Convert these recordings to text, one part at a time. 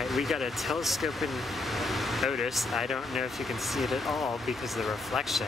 Alright, we got a telescoping Otis. I don't know if you can see it at all because of the reflection.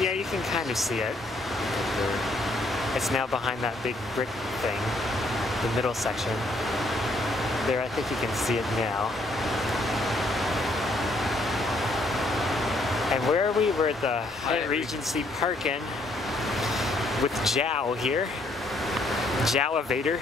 Yeah, you can kind of see it. It's now behind that big brick thing, the middle section. There, I think you can see it now. And where are we? We're at the Hyatt Regency Park Inn with Jow here. Jow Vader.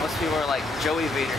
Must be more like Joey Vader.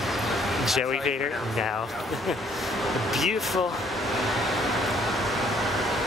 Joey Vader? No. Beautiful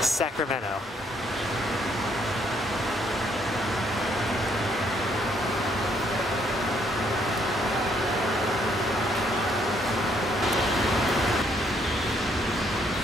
Sacramento.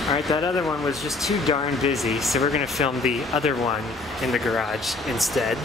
Alright, that other one was just too darn busy, so we're gonna film the other one in the garage instead.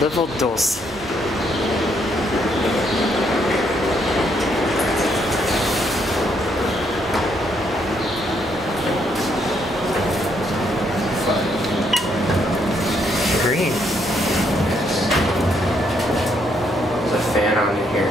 Level dos. Green. There's a fan on in here.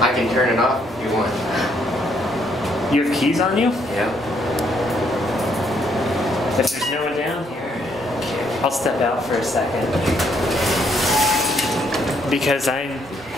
I can turn it off if you want. You have keys on you? Yeah. If there's no one down here, I'll step out for a second. Because I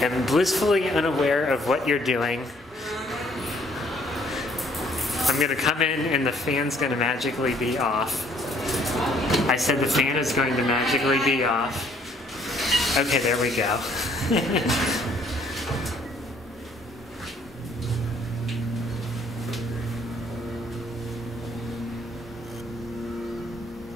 am blissfully unaware of what you're doing. I'm gonna come in and the fan's gonna magically be off. I said the fan is going to magically be off. Okay, there we go.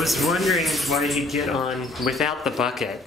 was wondering why you get on without the bucket.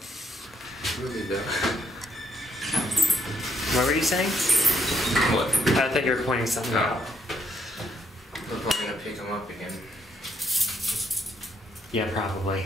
What were you saying? What? I thought you were pointing something No. out. I'm gonna pick him up again. Yeah, probably.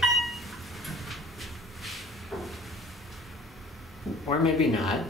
Or maybe not.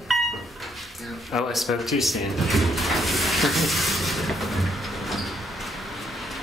Yeah. Oh, I spoke too soon.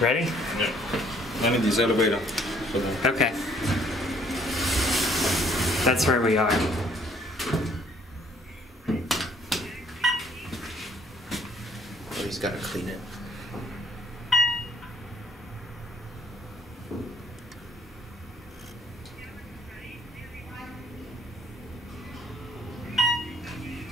Ready? Yeah. I need this elevator. So then. Okay. That's where we are. Oh, he's gotta clean it.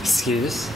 Excuse.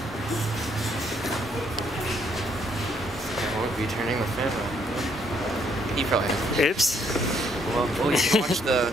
I won't be turning the fan on. He probably has. Oops. Well, well, you can watch the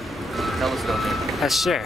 telescoping. Uh, sure.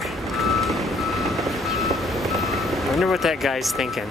I wonder what that guy's thinking.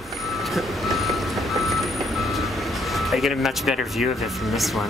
I get a much better view of it from this one.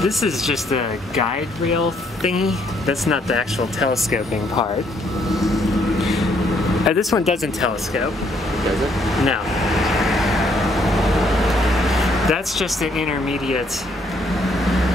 This is just a guide rail thingy. That's not the actual telescoping part. Uh, this one doesn't telescope. Does it? No. That's just an intermediate.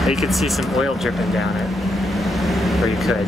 You can see some oil dripping down it. Or you could.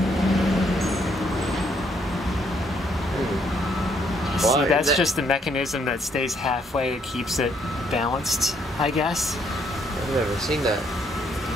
Hmm. Why See, that's that- just the mechanism that stays halfway. It keeps it balanced, I guess. I've never seen that.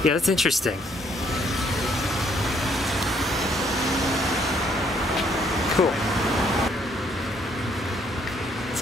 Yeah, that's interesting. Cool.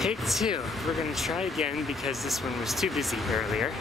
Take two. We're gonna try again because this one was too busy earlier.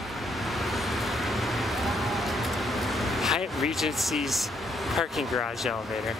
Hyatt Regency's parking garage elevator.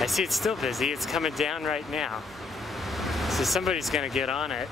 I see it's still busy. It's coming down right now. So somebody's gonna get on it.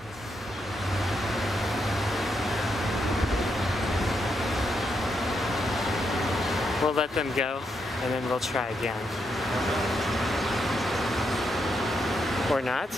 We'll let them go and then we'll try again. Or not.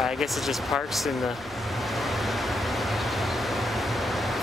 I guess it just parks in the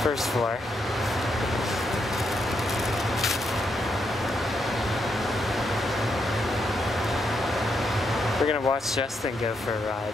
first floor. We're gonna watch Justin go for a ride.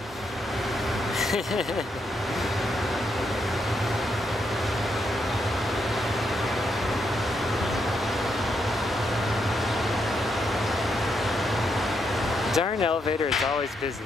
Darn elevator is always busy.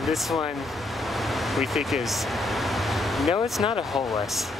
And this one we think is no, it's not a holeless.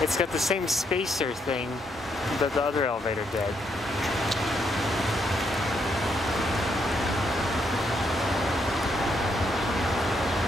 It's got the same spacer thing that the other elevator did.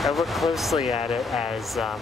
I look closely at it as um,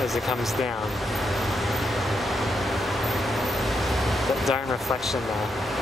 as it comes down. That darn reflection though.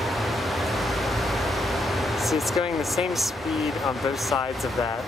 See, it's going the same speed on both sides of that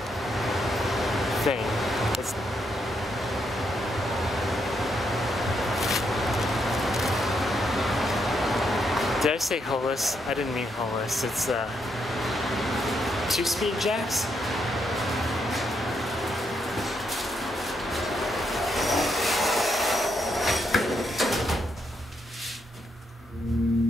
thing. It's Did I say holus? I didn't mean holus. It's uh, two-speed jacks.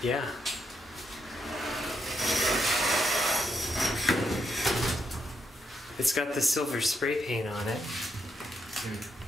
Yeah. It's got the silver spray paint on it. Hmm.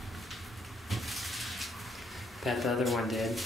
That the other one did.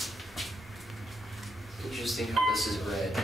Interesting how this is red.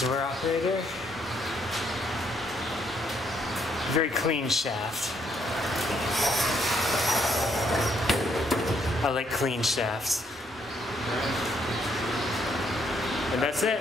Door operator. Very clean shaft. I like clean shafts. And that's it.